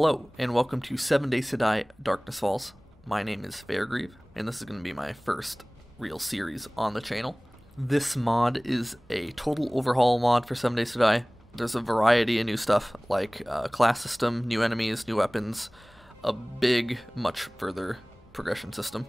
Hello, and welcome to 7 Days to Die Darkness Falls. My name is Fairgrieve, and this is going to be my first real series on the channel. This mod is a total overhaul mod for 7 Days to Die. There's a variety of new stuff, like uh, class system, new enemies, new weapons, a big, much further progression system,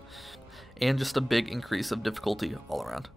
and just a big increase of difficulty all around.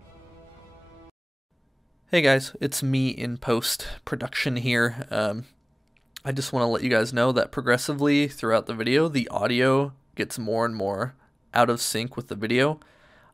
Hey guys, it's me in post production here. Um, I just want to let you guys know that progressively throughout the video, the audio gets more and more out of sync with the video.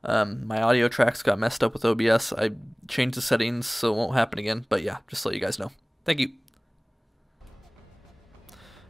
Um, my audio tracks got messed up with OBS. I changed the settings so it won't happen again. But yeah, just let you guys know. Thank you.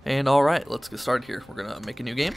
And alright, let's get started here. We're going to make a new game.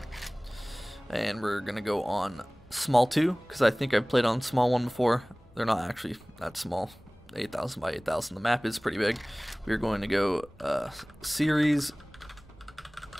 And we're going to go on Small 2, because I think I've played on Small 1 before. They're not actually that small. 8,000 by 8,000. The map is pretty big. We're going to go uh, series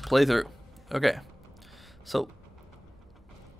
playthrough. Okay, so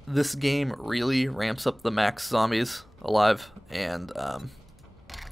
this game really ramps up the max zombies alive and um,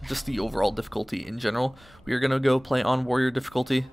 just the overall difficulty in general. We are going to go play on warrior difficulty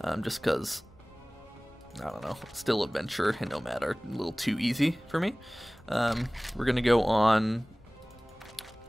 um, just because, I don't know, still adventure and nomad are a little too easy for me. Um, we're going to go on,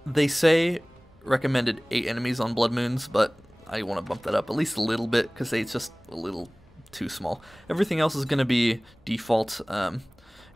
they say recommended 8 enemies on Blood Moons, but I want to bump that up at least a little bit because it's just a little too small. Everything else is going to be default. Um,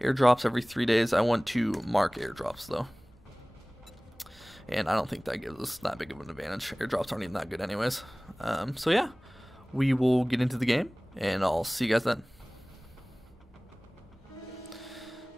airdrops every 3 days. I want to mark airdrops though. And I don't think that gives us that big of an advantage. Airdrops aren't even that good anyways. Um, so yeah, we will get into the game and I'll see you guys then.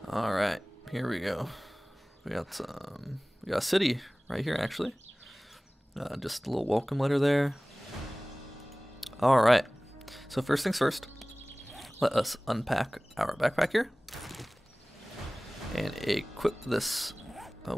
Alright, here we go. We got um, we got a city right here actually. Uh, just a little welcome letter there. Alright, so first things first, let us unpack our backpack here. And equip this, oh,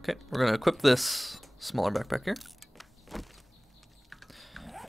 okay, we're going to equip this smaller backpack here.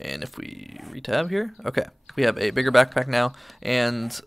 And if we retab here, okay, we have a bigger backpack now, and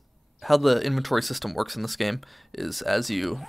how the inventory system works in this game is as you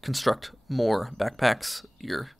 construct more backpacks, your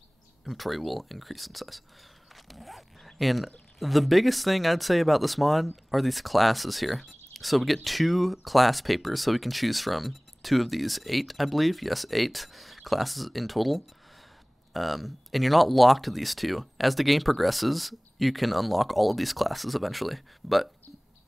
inventory will increase in size. And the biggest thing I'd say about this mod are these classes here. So we get two class papers, so we can choose from two of these eight, I believe. Yes, eight classes in total. Um, and you're not locked to these two. As the game progresses, you can unlock all of these classes eventually, but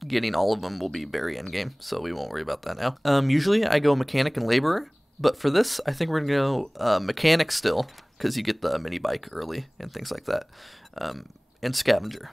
getting all of them will be very endgame, so we won't worry about that now. Um, usually I go mechanic and laborer, but for this, I think we're to go uh, mechanic still, because you get the mini bike early and things like that. Um, and scavenger.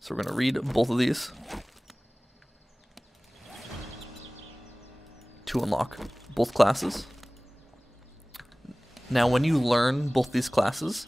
So we're going to read both of these to unlock both classes. Now when you learn both these classes,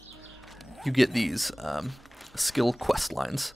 you get these um, skill quest lines.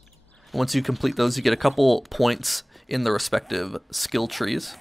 Once you complete those, you get a couple points in the respective skill trees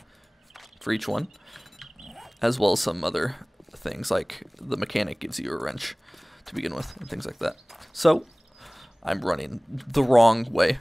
for each one, as well as some other things like the mechanic gives you a wrench to begin with and things like that. So I'm running the wrong way.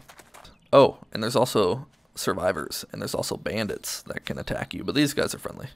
Oh, and there's also survivors and there's also bandits that can attack you, but these guys are friendly.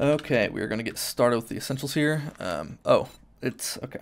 Okay, we're going to get started with the essentials here. Um, oh, it's okay.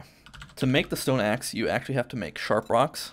To make the stone axe, you actually have to make sharp rocks,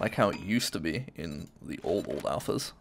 like how it used to be in the old, old alphas.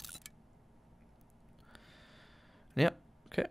Yep, okay.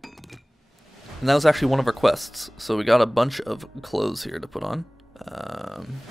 And that was actually one of our quests. So we got a bunch of clothes here to put on. Um,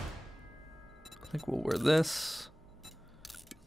I think we'll wear this.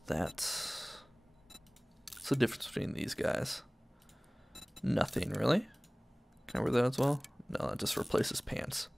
That's... What's the difference between these guys? Nothing, really. Can I wear that as well? No, that just replaces pants.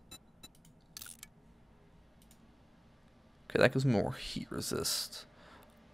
Okay, that gives me more heat resist.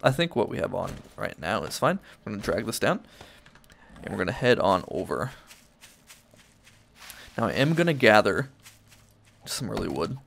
I think what we have on right now is fine. We're going to drag this down. And we're going to head on over. Now I am going to gather some early wood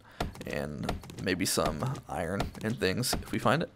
and maybe some iron and things if we find it.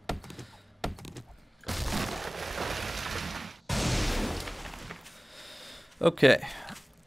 Okay,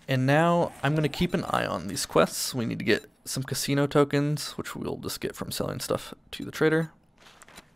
and now I'm going to keep an eye on these quests. We need to get some casino tokens, which we'll just get from selling stuff to the trader.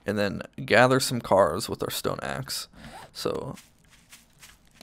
And then gather some cars with our stone axe. So,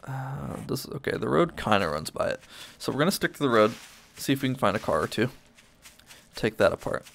uh, this okay, the road kind of runs by it. So we're to stick to the road, see if we can find a car or two. take that apart.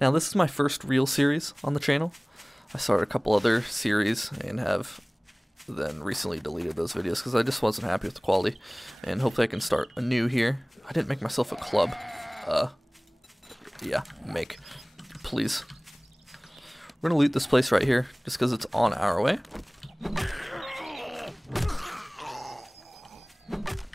Now this is my first real series on the channel. I started a couple other series and have then recently deleted those videos because I just wasn't happy with the quality. And hopefully I can start anew here. I didn't make myself a club. Uh, yeah, make. Please. We're going to loot this place right here just because it's on our way.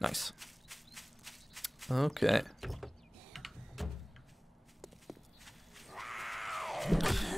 Nice. Okay.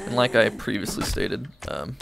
And like I previously stated, um,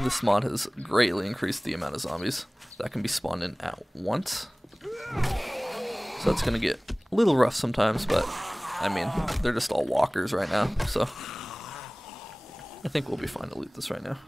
this mod has greatly increased the amount of zombies that can be spawned in at once. So it's going to get a little rough sometimes, but I mean, they're just all walkers right now, so I think we'll be fine to loot this right now.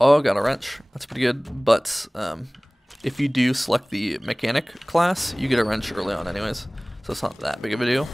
Oh, got a wrench. That's pretty good, but um, if you do select the mechanic class, you get a wrench early on anyways, so it's not that big of a deal.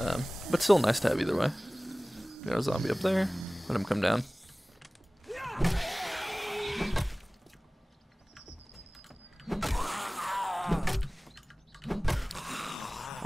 Um, but still nice to have either way. Got a zombie up there. Let him come down.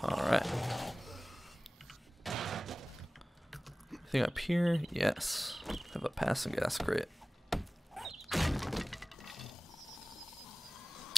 Alright. Anything up here? Yes. Have a passing gas crate.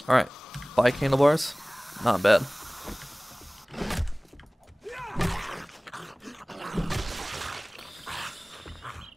Alright. Bike handlebars. Not bad.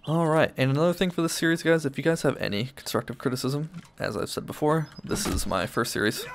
Alright, and another thing for this series, guys, if you guys have any constructive criticism, as I've said before, this is my first series,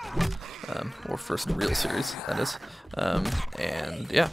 um, or first real series, that is, um, and yeah.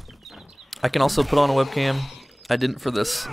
I can also put on a webcam. I didn't for this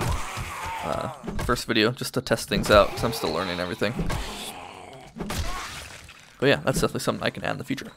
uh, first video, just to test things out, because I'm still learning everything. But yeah, that's definitely something I can add in the future.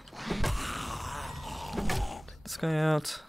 Take this guy out.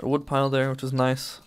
A wood pile there, which is nice.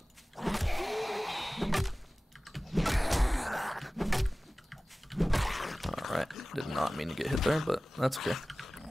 Alright, did not mean to get hit there, but that's okay.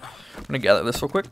I'm gonna gather this real quick.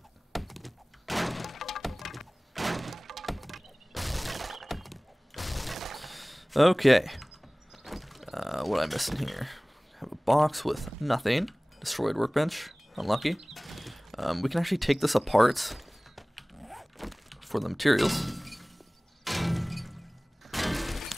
Okay. Uh, what am I missing here? I Have a box with nothing. Destroyed workbench. Unlucky. Um, we can actually take this apart for the materials.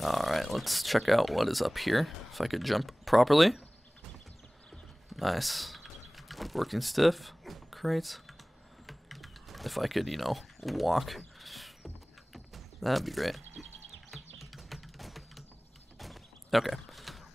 Alright, let's check out what is up here. If I could jump properly. Nice. Working stiff. Crates. If I could, you know, walk. That'd be great. Okay.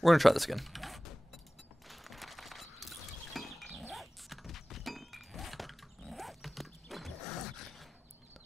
We're gonna try this again.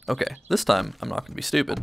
Okay, this time I'm not gonna be stupid.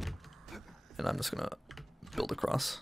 And I'm just gonna build across.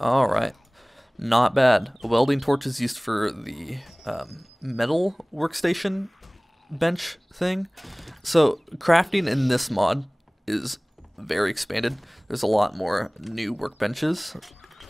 Alright. Not bad. A welding torch is used for the um, metal workstation bench thing. So crafting in this mod is very expanded. There's a lot more new workbenches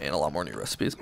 and a lot more new recipes.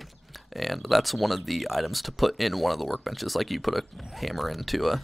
And that's one of the items to put in one of the workbenches. Like you put a hammer into a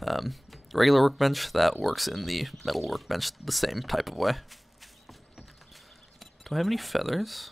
um, regular workbench that works in the metal workbench the same type of way. Do I have any feathers?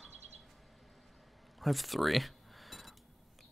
I have three.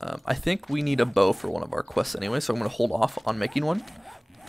Um, I think we need a bow for one of our quests anyway, so I'm going to hold off on making one.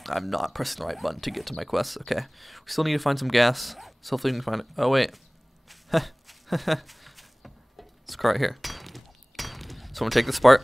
I'm not pressing the right button to get to my quests. Okay. We still need to find some gas. So hopefully we can find it. Oh, wait. car right here. So I'm going to take this part.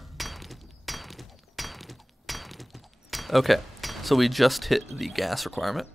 Okay. So we just hit the gas requirement.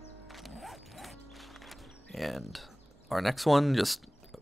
And our next one, just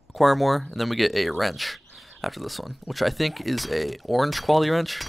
acquire more, and then we get a wrench after this one, which I think is a orange quality wrench.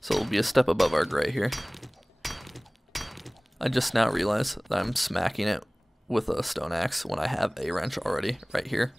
So it'll be a step above our gray here. I just now realized that I'm smacking it with a stone axe when I have a wrench already right here.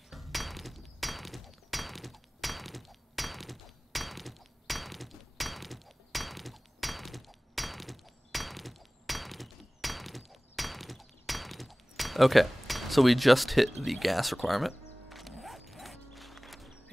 Okay, so we just hit the gas requirement.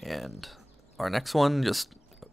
And our next one, just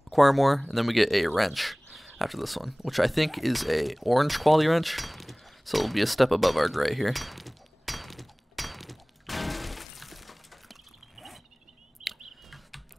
acquire more, and then we get a wrench after this one, which I think is a orange quality wrench. So it'll be a step above our gray here.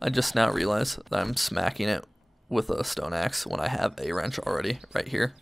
I just now realized that I'm smacking it with a stone axe when I have a wrench already right here.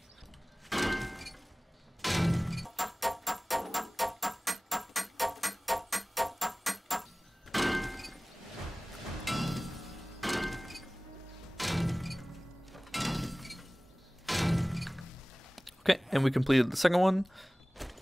And we completed the second one,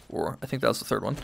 or I think that was the third one.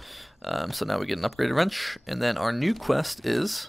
Um, so now we get an upgraded wrench, and then our new quest is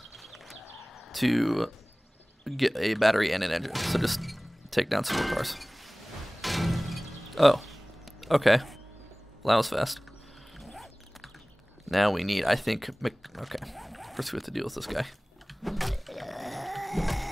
to get a battery and an engine. So just take down some more cars. Oh, okay. That was fast. Now we need, I think, okay. First we have to deal with this guy.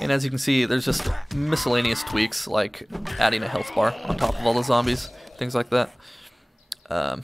And as you can see, there's just miscellaneous tweaks, like adding a health bar on top of all the zombies, things like that. Um,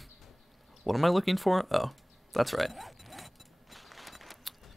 what am I looking for? Oh, that's right.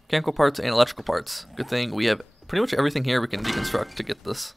Mechanical parts and electrical parts. Good thing we have pretty much everything here we can deconstruct to get this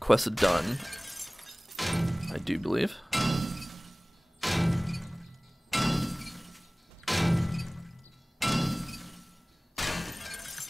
quest done. I do believe.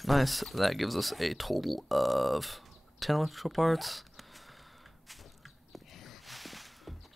Nice. That gives us a total of 10 electrical parts.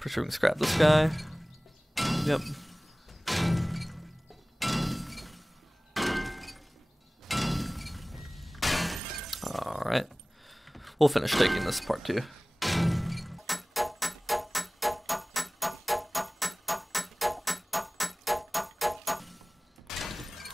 Pretty sure we can scrap this guy. Yep. Alright. We'll finish taking this part too.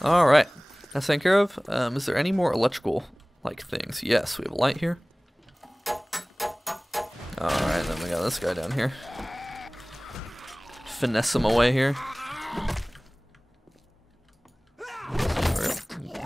Alright. That's taken care of. Um, is there any more electrical like things? Yes, we have a light here. Alright, then we got this guy down here. Finesse him away here.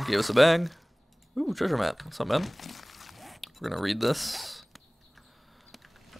Give us a bag. Ooh, treasure map. That's not bad. We're gonna read this.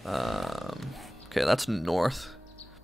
Um, okay, that's north.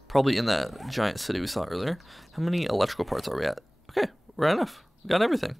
Probably in that giant city we saw earlier. How many electrical parts are we at? Okay, we're at enough. We got everything.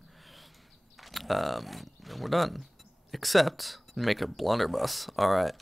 Um, and we're done. Except, make a blunderbuss. Alright.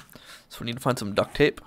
So we need to find some duct tape.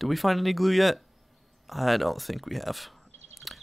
Did we find any glue yet? I don't think we have.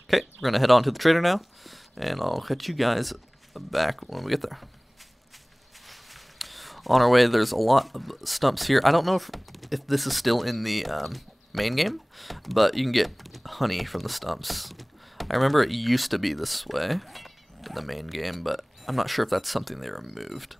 Okay, we're going to head on to the trader now. And I'll catch you guys back when we get there. On our way, there's a lot of stumps here. I don't know if, if this is still in the um, main game, but you can get honey from the stumps. I remember it used to be this way in the main game, but I'm not sure if that's something they removed.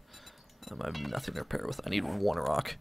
Um, I have nothing to repair with. I need one rock.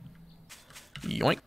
Yoink.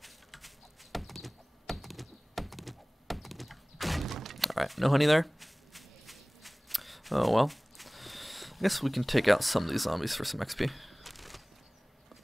Alright, no honey there? Oh well. I guess we can take out some of these zombies for some XP.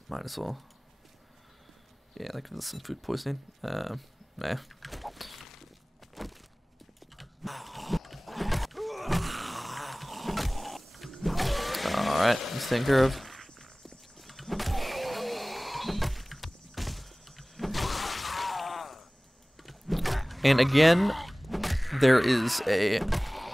Might as well. Yeah, that gives us some food poisoning. Um, nah. Alright, let's take care of. And again, there is a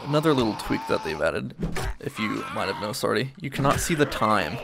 another little tweak that they've added, if you might have noticed already. You cannot see the time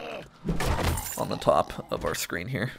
on the top of our screen here.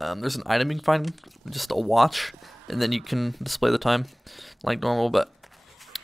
Um, there's an item you can find, just a watch, and then you can display the time like normal, but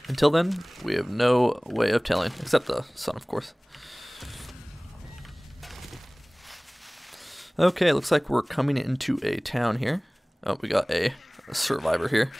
until then, we have no way of telling, except the sun, of course. Okay, looks like we're coming into a town here. Oh, we got a, a survivor here.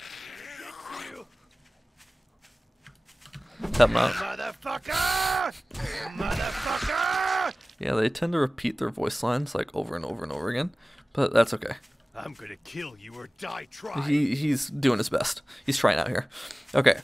Tap out. Motherfucker! Motherfucker! Yeah, they tend to repeat their voice lines like over and over and over again, but that's okay. I'm gonna kill you or die trying. He he's doing his best. He's trying out here. Okay.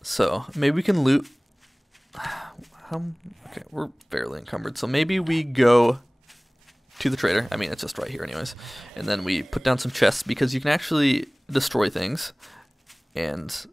So maybe we can loot. Um, okay, we're fairly encumbered, so maybe we go to the trader. I mean, it's just right here anyways. And then we put down some chests because you can actually destroy things and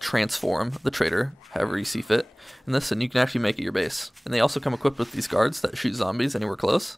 transform the trader however you see fit. And this, and you can actually make it your base. And they also come equipped with these guards that shoot zombies anywhere close.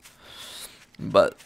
But,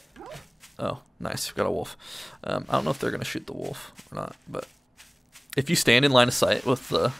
oh, nice, we've got a wolf. Um, I don't know if they're going to shoot the wolf or not, but if you stand in line of sight with the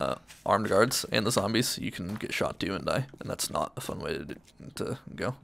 uh, armed guards and the zombies, you can get shot too and die, and that's not a fun way to, to go.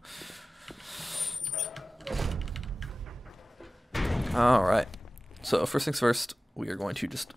Alright, so first things first, we are going to just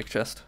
a chest.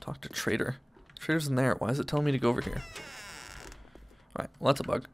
Talk to trader. Trader's in there. Why is it telling me to go over here? Alright, well that's a bug.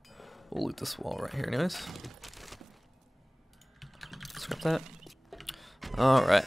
We'll loot this wall right here anyways. Scrap that. Alright,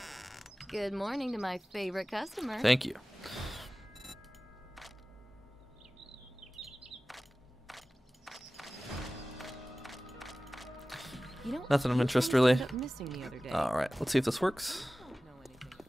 Good morning to my favorite customer. thank you. Nothing of interest, really. ended up missing the other day. Alright, let's see if this works. I don't know anything about-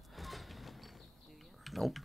do ya? Nope.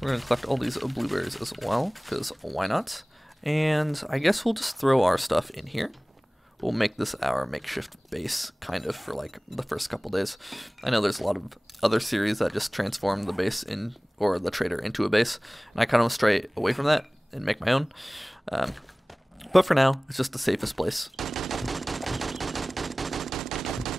We're gonna collect all these blueberries as well, because why not? And I guess we'll just throw our stuff in here. We'll make this our makeshift base, kind of, for like the first couple days. I know there's a lot of other series that just transform the base in, or the trader into a base, and I kind of stray away from that and make my own. Um, but for now, it's just the safest place.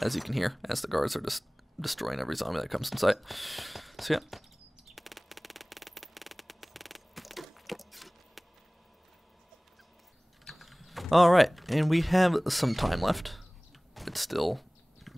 As you can hear, as the guards are just destroying every zombie that comes in sight. So yeah. Alright, and we have some time left. It's still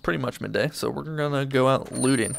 pretty much midday, so we're gonna go out looting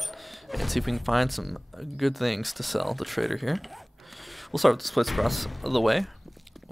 and see if we can find some good things to sell the trader here. We'll start with this place across the way.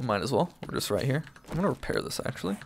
We might as well. We're just right here. I'm gonna repair this actually.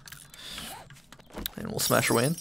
And we'll smash our way in.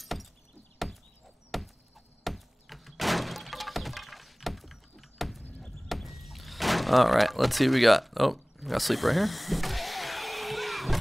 Alright, let's see what we got. Oh, we got sleep right here.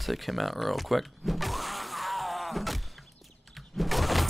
Take him out real quick.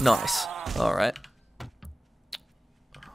Nice. Alright.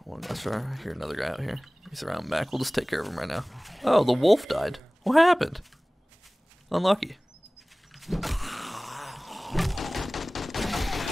One guy's right here, another guy out here. He's around back. We'll just take care of him right now. Oh, the wolf died. What happened? Unlucky.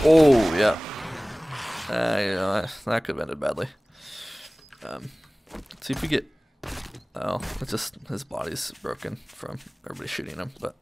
Oh, yeah. Uh, you know, that- that could have ended badly. Um, let's see if we get Oh, it's just his body's broken from everybody shooting him, but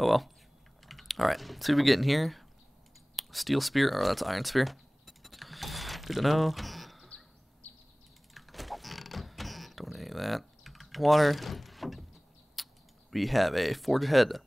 oh well. Alright, see what we get in here. Steel spear, or that's iron spear. Good to know. Don't need any of that. Water. We have a forge head.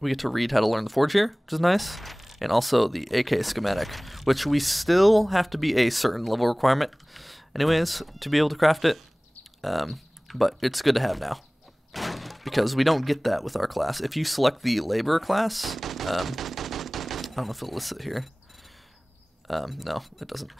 We get to read how to learn the forge here, which is nice. And also the AK schematic, which we still have to be a certain level requirement anyways to be able to craft it. Um, but it's good to have now because we don't get that with our class. If you select the labor class, um, I don't know if it'll list it here. Um, no, it doesn't.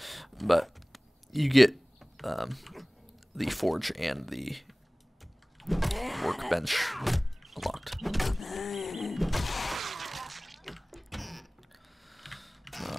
But you get um, the forge and the workbench unlocked.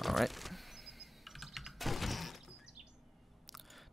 All right.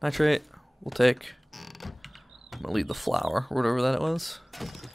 Nitrate, we'll take. I'm gonna leave the flour, or whatever that it was.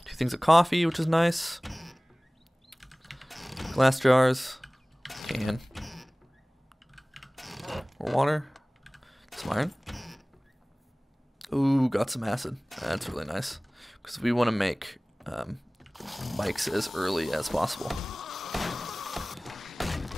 Two things of coffee, which is nice. Glass jars, can, more water, some iron. Ooh, got some acid. That's really nice, because we want to make um, bikes as early as possible.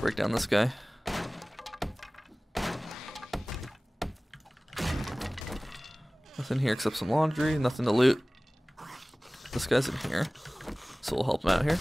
Break down this guy. Nothing here except some laundry, nothing to loot. This guy's in here, so we'll help him out here.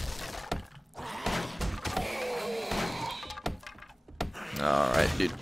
Alright, dude.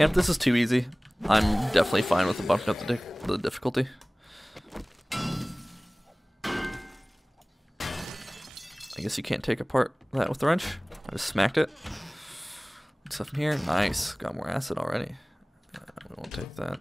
And if this is too easy, I'm definitely fine with the bumping up the, the difficulty. I guess you can't take apart that with the wrench. I just smacked it. Stuff in here. Nice. Got more acid already. Uh, we won't take that.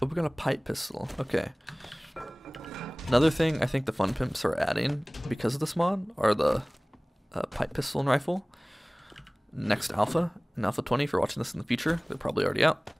Oh, we got a pipe pistol. Okay. Another thing I think the fun pimps are adding because of this mod are the uh, pipe pistol and rifle. Next alpha, in alpha 20, if you're watching this in the future, they're probably already out.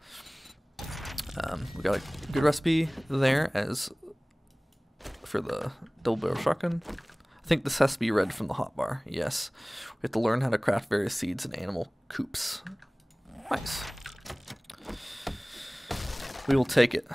Um, we got a good recipe there as for the double barrel shotgun. I think this has to be read from the hotbar. Yes. We have to learn how to craft various seeds and animal coops. Nice. We will take it.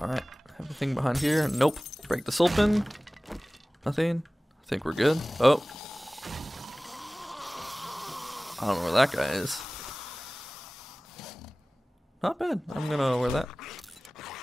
Alright. Everything behind here? Nope. Break this open. Nothing. I think we're good. Oh. I don't know where that guy is. Not bad. I'm gonna wear that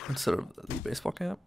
instead of the baseball cap.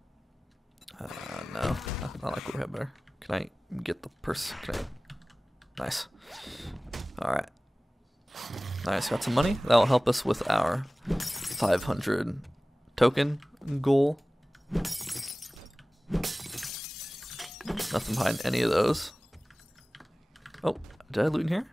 Uh, no, I like what we have better. Can I get the purse? Can I? Nice. All right. Nice, got some money. That'll help us with our 500 token goal. Nothing behind any of those. Oh, did I loot in here?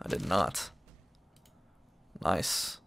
I did not. Nice.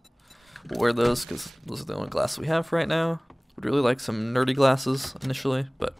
We'll wear those because those are the only glasses we have right now. Would really like some nerdy glasses initially, but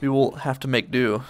we will have to make do.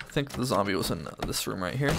I think the zombie was in this room right here.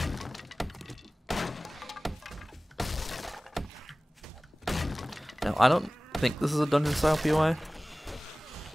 Now, I don't think this is a dungeon style POI,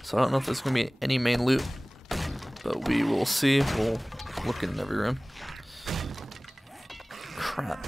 so I don't know if there's going to be any main loot, but we will see. We'll look in every room. Crap.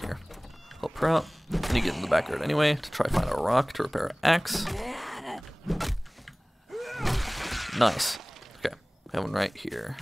Here. Help her out. I need to get in the backyard anyway to try find a rock to repair an axe. Nice. Okay. Have one right here.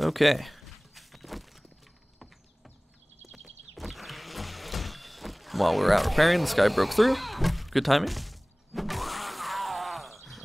Okay. While we were out repairing, this guy broke through. Good timing.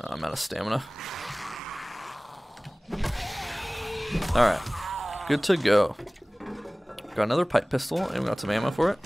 I'm out of stamina. Alright. Good to go. Got another pipe pistol, and we got some ammo for it.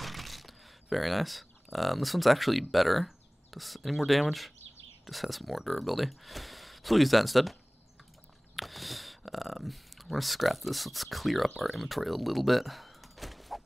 Very nice. Um, this one's actually better. Does any more damage? Just has more durability. So we'll use that instead. Um, we're going to scrap this. Let's clear up our inventory a little bit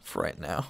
for right now.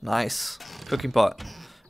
Nice. Cooking pot.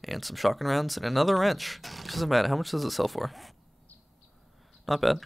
And some shotgun rounds and another wrench. Which isn't bad. How much does it sell for? Not bad.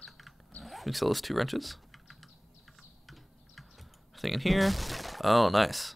We can sell those two wrenches. Thing in here. Oh, nice.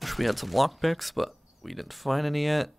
Wish we had some lockpicks, but we didn't find any yet.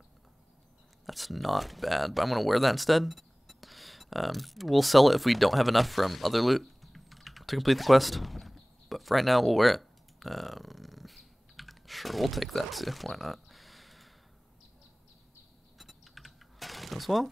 That's not bad, but I'm going to wear that instead. Um, we'll sell it if we don't have enough from other loot to complete the quest. But for right now, we'll wear it. Um, sure, we'll take that too. Why not? As well.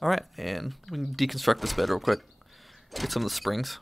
Alright, and we can deconstruct this bed real quick. Get some of the springs.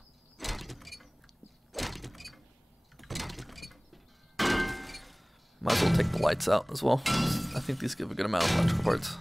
Might as well take the lights out as well. I think these give a good amount of electrical parts.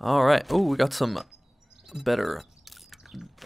Alright, oh, we got some better,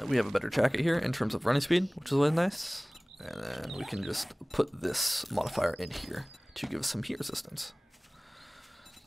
we have a better jacket here in terms of running speed, which is really nice. And then we can just put this modifier in here to give us some heat resistance.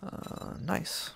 Uh, nice.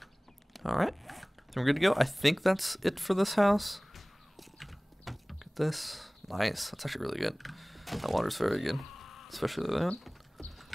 Alright, then we're good to go. I think that's it for this house. Look at this. Nice, that's actually really good. That water's very good, especially the one.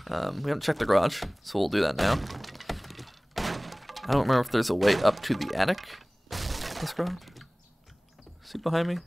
Um, we haven't checked the garage, so we'll do that now. I don't remember if there's a way up to the attic. This garage. See behind me?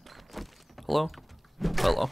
Hello? Hello.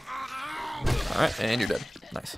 Alright, and you're dead. Nice.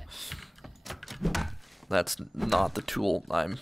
That's not the tool I'm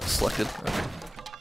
selected. Okay.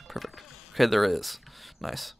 Perfect. Okay, there is. Nice.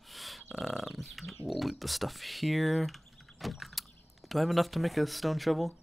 Um, we'll loot the stuff here. Do I have enough to make a stone shovel?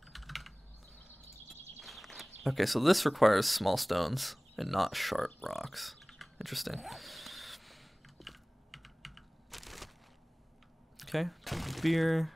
Okay, so this requires small stones and not sharp rocks. Interesting. Okay, beer.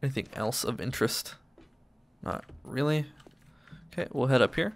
Anything else of interest? Not really. Okay, we'll head up here.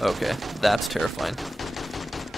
Okay, that's terrifying.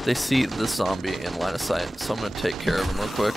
They see the zombie in line of sight, so I'm gonna take care of him real quick.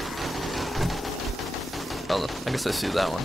Oh, I guess I see that one.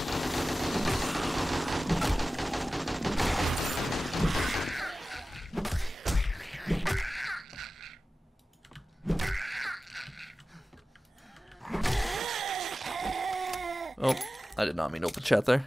Oh, I did not mean to open chat there.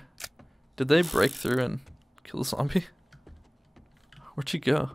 Did they break through and kill the zombie? Where'd she go?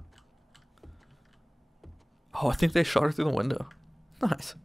Oh, I think they shot her through the window. Nice.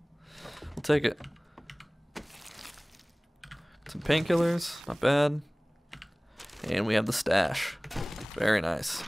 We'll take it. Some painkillers, not bad. And we have the stash. Very nice.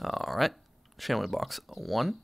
Alright. Shamway box one.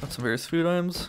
Got some various food items.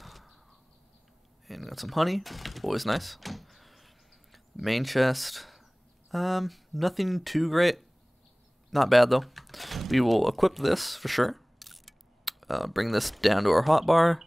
And got some honey. Always nice. Main chest. Um, nothing too great. Not bad though. We will equip this for sure. Uh, bring this down to our hotbar.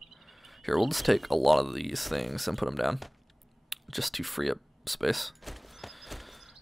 Here, we'll just take a lot of these things and put them down. Just to free up space.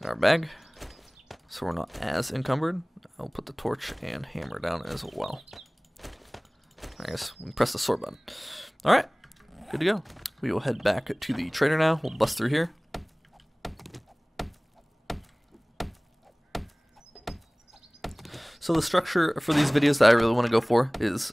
In our bag. So we're not as encumbered. I'll put the torch and hammer down as well. I guess we press the sort button. Alright, good to go. We will head back to the trader now. We'll bust through here. So the structure for these videos that I really want to go for is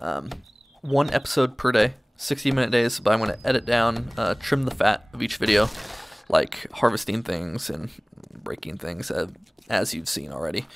um, one episode per day, 60 minute days, but I'm going to edit down, uh, trim the fat of each video, like harvesting things and breaking things as, as you've seen already,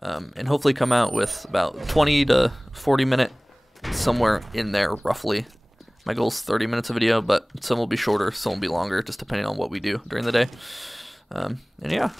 um, and hopefully come out with about 20 to 40 minute, somewhere in there roughly. My goal is 30 minutes of video, but some will be shorter, some will be longer, just depending on what we do during the day. Um, and yeah,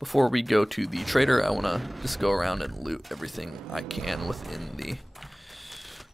Before we go to the trader, I want to just go around and loot everything I can within the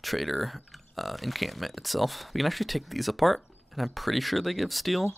trader uh, encampment itself. We can actually take these apart, and I'm pretty sure they give steel.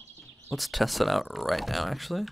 Let's test it out right now, actually.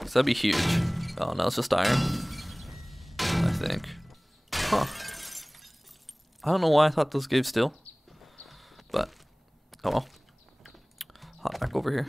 Because that'd be huge. Oh, no, it's just iron. I think. Huh. I don't know why I thought those gave steel. But, oh well. Hop back over here.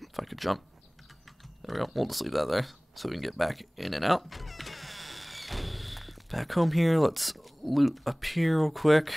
If I could jump. There we go. We'll just leave that there so we can get back in and out. Back home here. Let's loot up here real quick.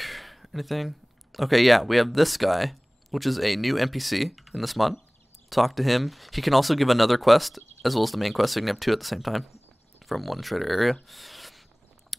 Anything? Okay, yeah, we have this guy, which is a new NPC in this mod. Talk to him. He can also give another quest, as well as the main quest, so you can have two at the same time from one trader area.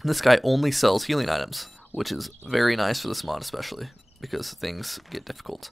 This guy only sells healing items, which is very nice for this mod especially, because things get difficult.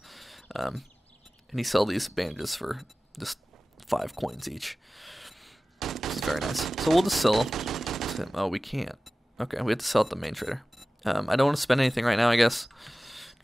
Um, and he sells these bandages for just five coins each. Which is very nice. So we'll just sell him. Oh, we can't. Okay, we have to sell at the main trader. Um, I don't want to spend anything right now, I guess.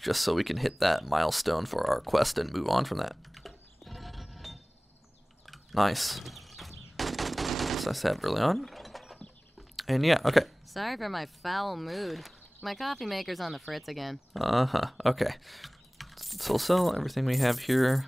Just so we can hit that milestone for our quest and move on from that. Nice. That's I have early on. And yeah, okay. Sorry for my foul mood. My coffee maker's on the fritz again. Uh-huh, okay. So we'll sell everything we have here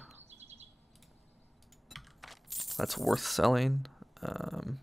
that's worth selling. Um,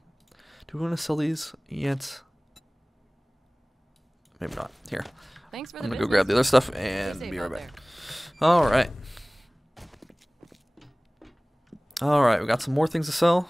do we want to sell these yet? Maybe not. Here. Thanks for I'm gonna go grab the other stuff and be right back. there. All right. All right, we got some more things to sell.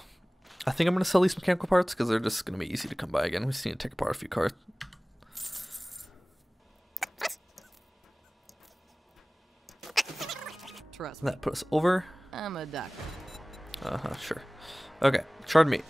I think I'm gonna sell these mechanical parts because they're just gonna be easy to come by again. We just need to take apart a few cars. Trust me, That put us over. I'm a doctor. Uh huh, sure. Okay, charred meat.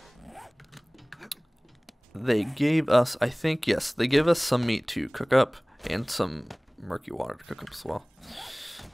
They gave us, I think, yes, they gave us some meat to cook up and some murky water to cook up as well.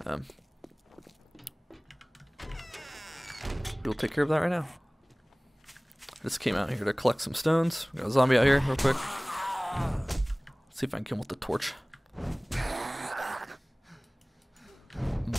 Um, we'll take care of that right now. I just came out here to collect some stones. We got a zombie out here, real quick. Let's see if I can kill him with the torch.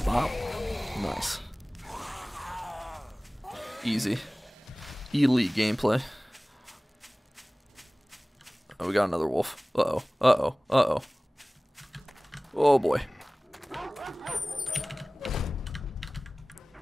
Bop. Nice. Easy. Elite gameplay. Oh, we got another wolf. Uh-oh. Uh-oh. Uh-oh. Oh, boy.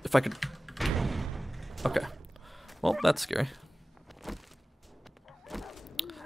If I could... Okay. Well, that's scary.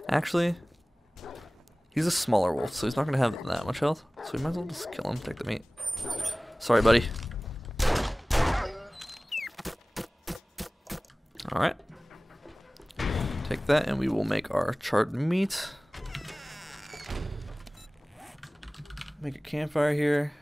Actually, he's a smaller wolf, so he's not going to have that much health. So we might as well just kill him, take the meat. Sorry, buddy. Alright. Take that and we will make our charred meat. Make a campfire here.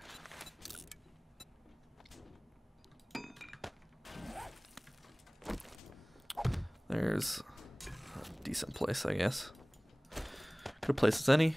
There's a decent place, I guess. Good place as any.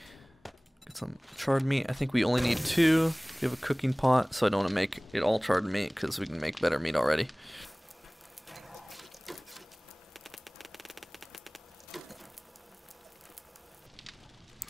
Get some charred meat. I think we only need two. We have a cooking pot, so I don't want to make it all charred meat because we can make better meat already.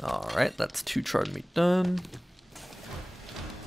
Alright, that's two charred meat done.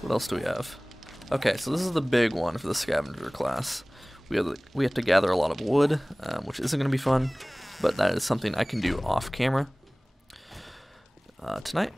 What else do we have? Okay, so this is the big one for the scavenger class. We have, we have to gather a lot of wood, um, which isn't going to be fun, but that is something I can do off camera uh, tonight.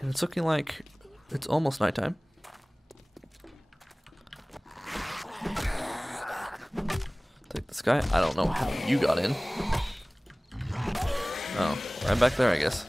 And it's looking like it's almost nighttime. Take this guy. I don't know how you got in. Oh, right back there, I guess.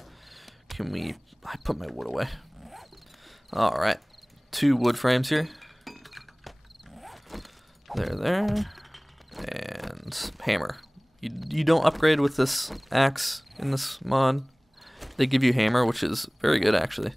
Can we... I put my wood away. Alright. Two wood frames here. There, there. And hammer. You, you don't upgrade with this axe in this mod. They give you hammer, which is very good, actually.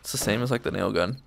It's the same as like the nail gun.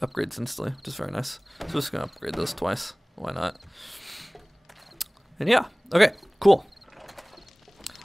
Upgrades instantly, which is very nice. So we're just gonna upgrade those twice. Why not? And yeah, okay, cool.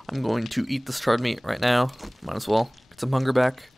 I'm going to eat this charred meat right now. Might as well get some hunger back.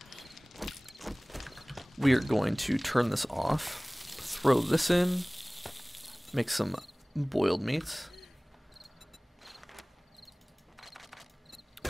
We are going to turn this off, throw this in, make some boiled meats.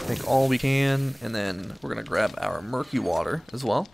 Make all we can, and then we're gonna grab our murky water as well.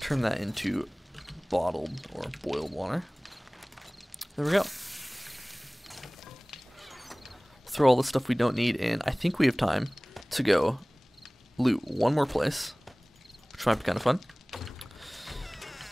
Turn that into bottled or boiled water. There we go. Throw all the stuff we don't need in. I think we have time to go loot one more place, which might be kind of fun.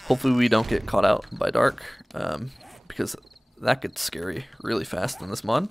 Hopefully we don't get caught out by dark, um, because that gets scary really fast in this mod.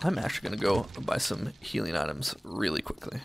I'm actually going to go buy some healing items really quickly.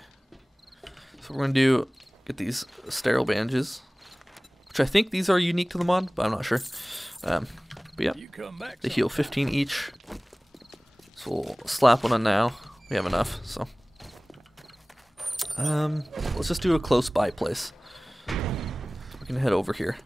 So we're going to do, get these sterile bandages, which I think these are unique to the mod, but I'm not sure. Um, but yeah, You come back. they heal 15 each. So we'll slap one on now. We have enough, so. Um, let's just do a close by place. We can head over here.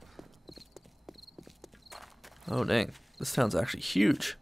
Oh dang, this town's actually huge.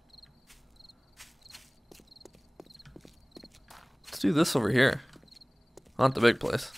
Let's do this over here. Not the big place.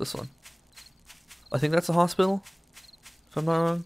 This one. I think that's a hospital. If I'm not wrong.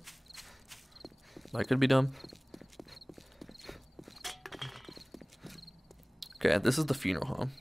I could be dumb. Okay, this is the funeral home.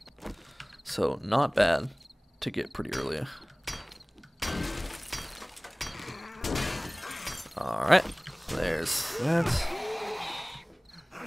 So, not bad to get pretty early. Alright, that.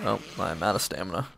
Oh, I'm out of stamina.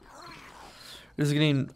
It is getting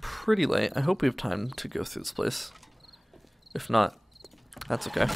pretty late. I hope we have time to go through this place. If not, that's okay.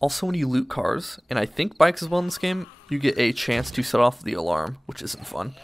Also, when you loot cars, and I think bikes as well in this game, you get a chance to set off the alarm, which isn't fun.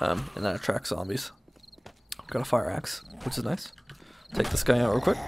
Um, and that attracts zombies. Got a fire axe, which is nice. Take this guy out real quick.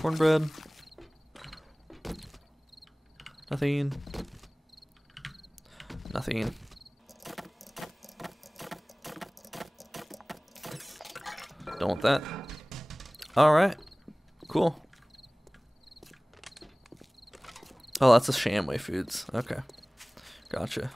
Cornbread. Nothing. Nothing. Don't want that. Alright. Cool. Oh, that's a Shamway Foods. Okay. Gotcha.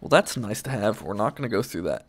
Well, that's nice to have. We're not going to go through that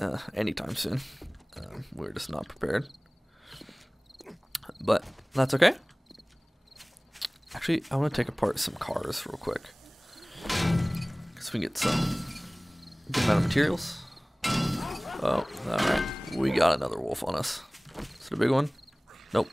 uh, anytime soon. Um, we're just not prepared. But that's okay. Actually, I want to take apart some cars real quick. Because we can get some good amount of materials. Oh, alright. We got another wolf on us. Is it a big one? Nope.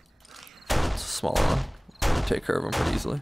It's a smaller one. We can take care of him pretty easily.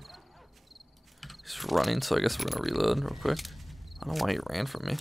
He's running, so I guess we're gonna reload real quick. I don't know why he ran from me.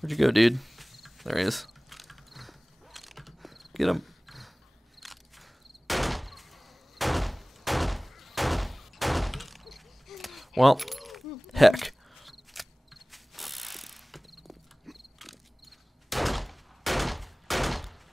Where'd you go, dude? There he is. Get him. Well, heck.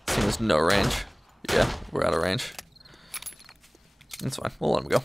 There's no range. Yeah, we're out of range. That's fine. We'll let him go.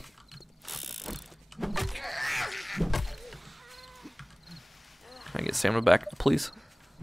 Can I get stamina back, please?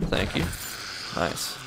Thank you. Nice.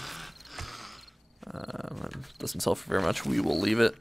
Um, doesn't sell for very much. We will leave it.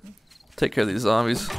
Take care of these zombies.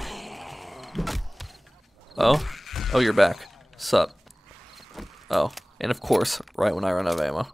Oh? Oh, you're back. Sup? Oh. And of course, right when I run out of ammo.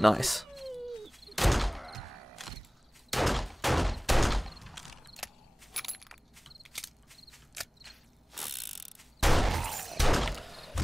Nice.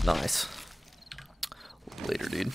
Nice. Later, dude.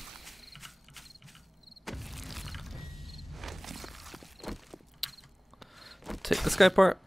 take this guy apart.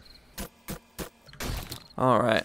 Alright.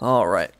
Alright.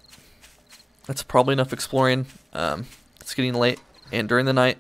That's probably enough exploring. Um, it's getting late, and during the night,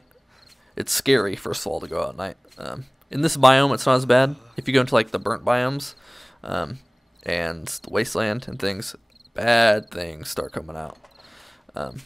it's scary, first of all, to go out at night. Um, in this biome, it's not as bad. If you go into, like, the burnt biomes, um, and the wasteland and things, bad things start coming out. Um,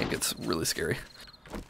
it gets really scary.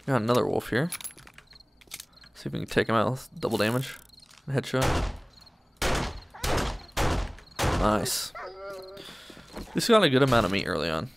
Got another wolf here. See if we can take him out with double damage. Headshot. Nice. This got a good amount of meat early on.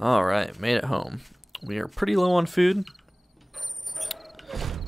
Alright, made it home. We are pretty low on food,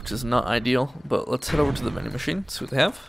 which is not ideal, but let's head over to the vending machine, see what they have.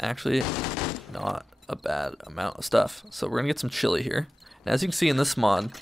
Actually, not a bad amount of stuff. So we're to get some chili here. And as you can see in this mod,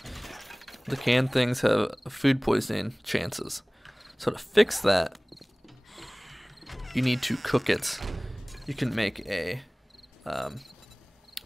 the canned things have food poisoning chances. So to fix that, you need to cook it. You can make a um,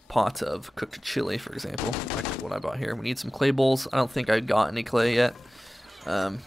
pot of cooked chili, for example, like what I bought here. We need some clay bowls. I don't think I got any clay yet. Um,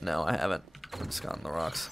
no, I haven't. I just gotten the rocks.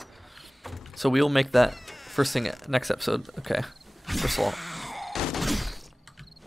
So we will make that first thing next episode. Okay. First of all,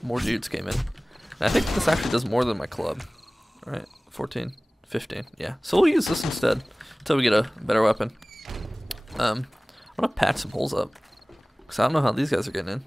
more dudes came in. And I think this actually does more than my club. Alright, 14, 15. Yeah, so we'll use this instead until we get a better weapon. Um, I want to patch some holes up. Because I don't know how these guys are getting in.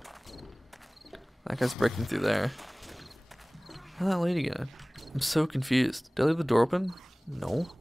That guy's breaking through there. How'd that lady get in? I'm so confused. Did I leave the door open? No.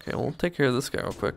Okay, we'll take care of this guy real quick.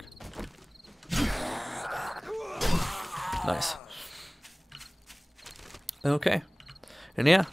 Nice. Okay. And yeah.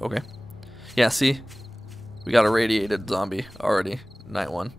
Okay. Yeah, see? We got a radiated zombie already. Night one.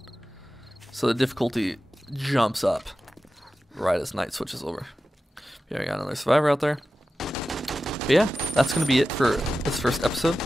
So the difficulty jumps up right as night switches over. Yeah, we got another survivor out there. But yeah, that's going to be it for this first episode.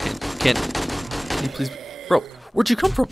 Can, can, can you please... Bro, where'd you come from?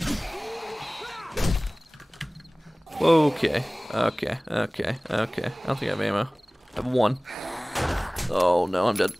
Okay, okay, okay, okay. I don't think I have ammo. I have one. Oh no, I'm dead.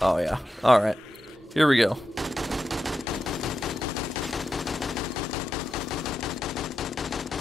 Oh yeah. Alright. Here we go.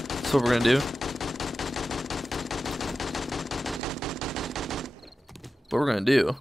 That's what we're gonna do. What we're gonna do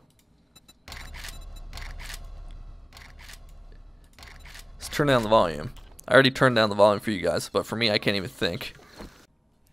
turn down the volume. I already turned down the volume for you guys, but for me, I can't even think.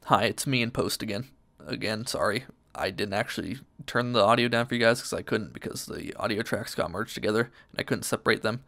Hi, it's me in post again. Again, sorry. I didn't actually turn the audio down for you guys because I couldn't because the audio tracks got merged together and I couldn't separate them.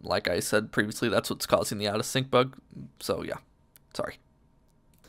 Like I said previously, that's what's causing the out of sync bug. So yeah, sorry.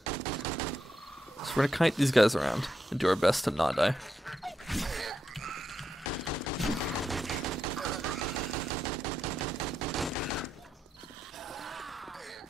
So we're gonna kite these guys around and do our best to not die.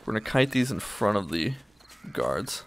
We're gonna kite these in front of the guards.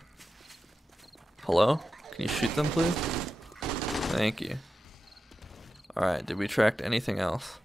Hello? Can you shoot them, please? Thank you. Alright, did we attract anything else?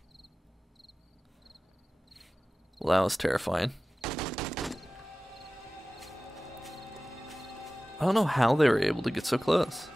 Well, that was terrifying. I don't know how they were able to get so close.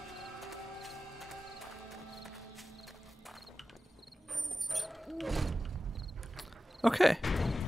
Okay.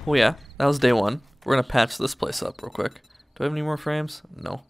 Well, yeah, that was day one. We're gonna patch this place up real quick. Do I have any more frames? No.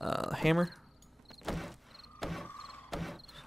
Uh, hammer.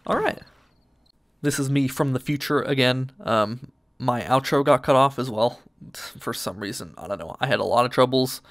Alright. This is me from the future again. Um, my outro got cut off as well for some reason. I don't know. I had a lot of troubles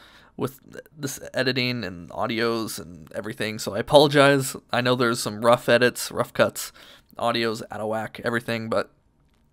with this editing and audios and everything, so I apologize. I know there's some rough edits, rough cuts, audios out of whack, everything, but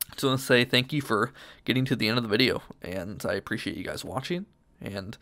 I just want to say thank you for getting to the end of the video, and I appreciate you guys watching. And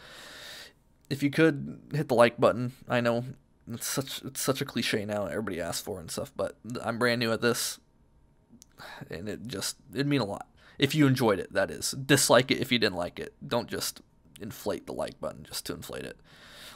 if you could hit the like button, I know it's such it's such a cliche now. Everybody asks for and stuff, but I'm brand new at this, and it just it'd mean a lot if you enjoyed it. That is, dislike it if you didn't like it. Don't just inflate the like button just to inflate it.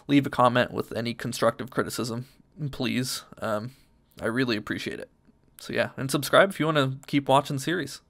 Leave a comment with any constructive criticism, please. Um, I really appreciate it. So yeah, and subscribe if you want to keep watching series.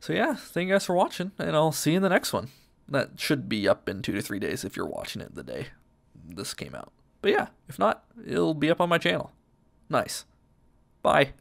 So yeah, thank you guys for watching, and I'll see you in the next one. That should be up in two to three days if you're watching it the day this came out. But yeah, if not, it'll be up on my channel. Nice. Bye.